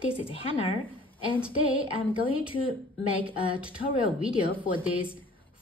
this is Hannah and today I'm going to make a tutorial video for this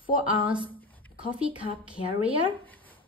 4 ounce coffee cup carrier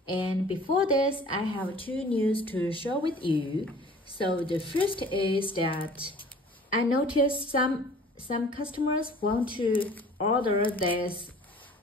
and before this I have two news to share with you. So the first is that I noticed some some customers want to order this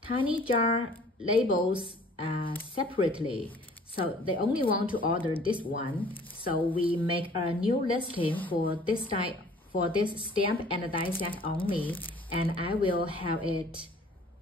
tiny jar labels uh, separately. So they only want to order this one. So we make a new listing for this type for this stamp and die set only. And I will have it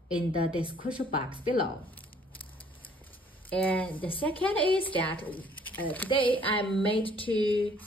in the description box below. And the second is that uh, today I made two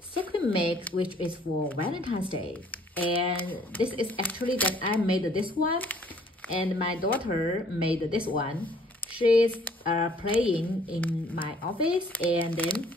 sequin mix which is for Valentine's Day. And this is actually that I made this one and my daughter made this one she's uh, playing in my office and then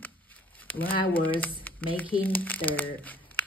when I was making the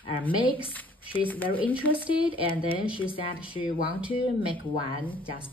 uh, mix she's very interested and then she said she want to make one just.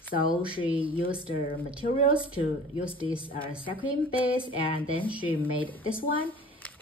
So she used the materials to use this uh, sequin base and then she made this one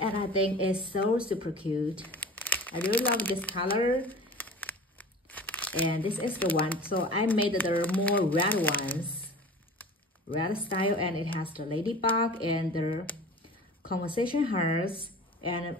and I think it's so super cute. I really love this color and this is the one. So i made the more red ones. Red style and it has the ladybug and the conversation hearts and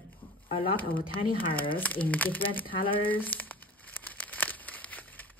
a lot of tiny hearts in different colors.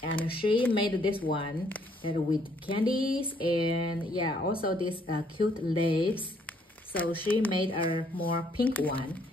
And she made this one and with candies and yeah also these uh, cute leaves. So she made a more pink one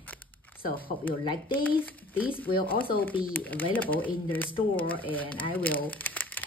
so hope you like this. This will also be available in the store and I will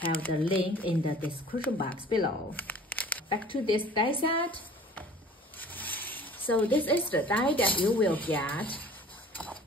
have the link in the description box below. Back to this die set. So this is the die that you will get.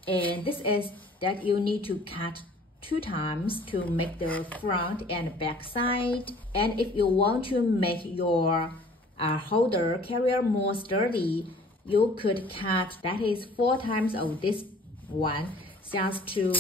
And this is that you need to cut two times to make the front and back side. And if you want to make your uh, holder carrier more sturdy, you could cut that is four times of this one just to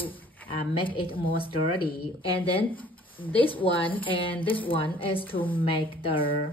uh, make it more sturdy. And then this one and this one is to make the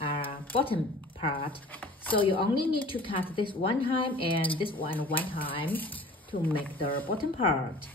uh, bottom part. So you only need to cut this one time and this one one time to make the bottom part.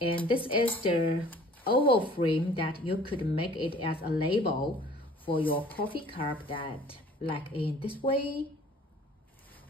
And this is the oval frame that you could make it as a label for your coffee cup that like in this way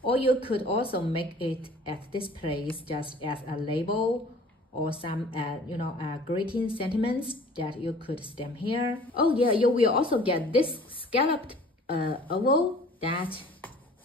or you could also make it at this place just as a label or some uh, you know uh, greeting sentiments that you could stamp here. Oh yeah you will also get this scalloped uh, oval that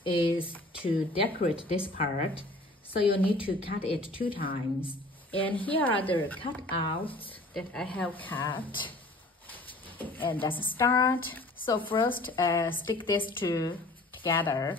is to decorate this part. So you need to cut it two times. And here are the cutouts that I have cut. And let's start. So first uh, stick this two together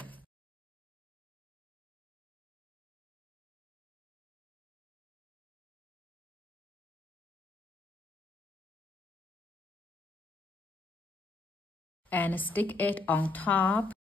and stick it on top.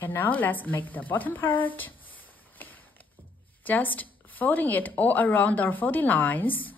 And now let's make the bottom part. Just folding it all around the folding lines.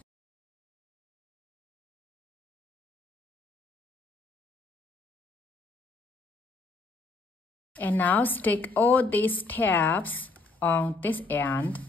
And now stick all these tabs on this end.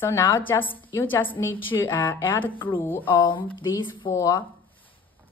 So now just you just need to uh, add glue on these four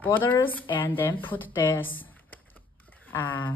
borders and then put this uh,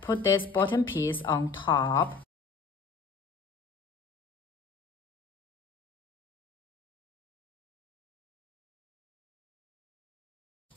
put this bottom piece on top.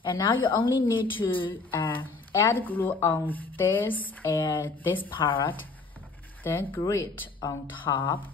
And now you only need to uh, add glue on this and this part, then glue it on top.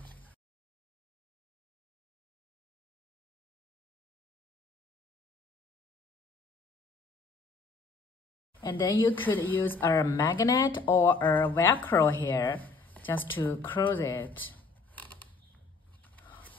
And then you could use a magnet or a Velcro here just to close it.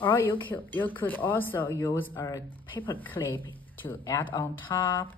Or you could, you could also use a paper clip to add on top.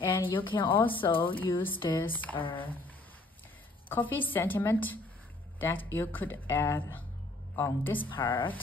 And you can also use this uh, coffee sentiment that you could add on this part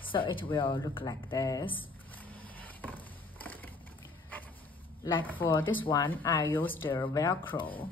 so it will look like this like for this one I used the velcro.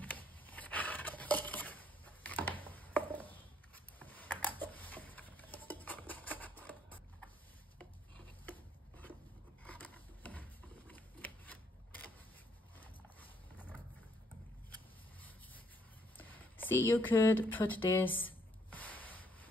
See you could put this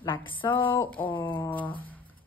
like so or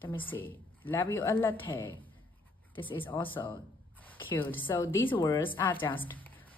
let me see love you a latte this is also cute so these words are just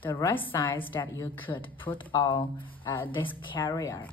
the right size that you could put on uh, this carrier.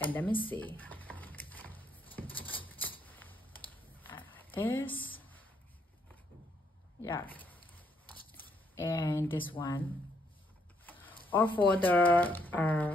And let me see. This. Yeah. And this one. Or for the uh,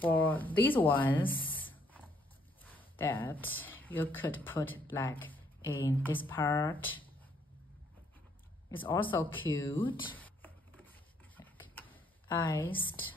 for these ones that you could put like in this part it's also cute. Like iced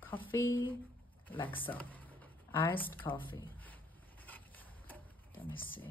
coffee like so. Iced coffee. Let me see.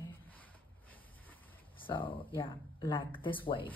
So yeah like this way.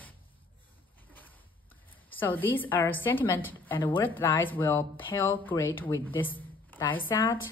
So these are sentiment and word dies will pair great with this die set.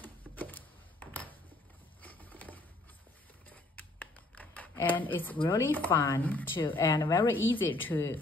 And it's really fun to and very easy to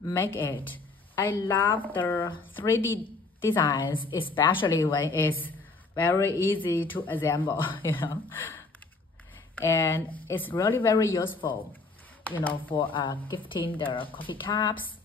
make it. I love the 3D designs, especially when it's very easy to assemble, you know. And it's really very useful, you know, for uh, gifting the coffee cups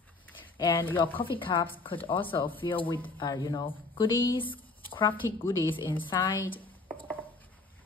and your coffee cups could also fill with uh, you know goodies crafty goodies inside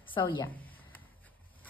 so yeah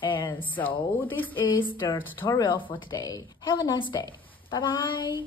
and so this is the tutorial for today. Have a nice day. Bye bye